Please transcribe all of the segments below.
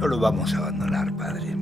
No lo vamos a abandonar, padre.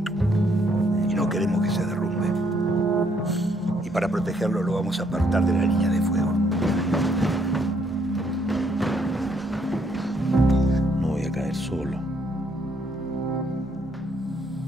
Y no queremos que se derrumbe. Y para protegerlo lo vamos a apartar de la línea de fuego. No voy a caer solo.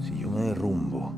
Si yo me derrumbo,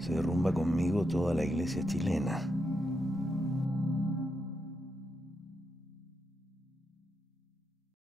se derrumba conmigo toda la iglesia chilena.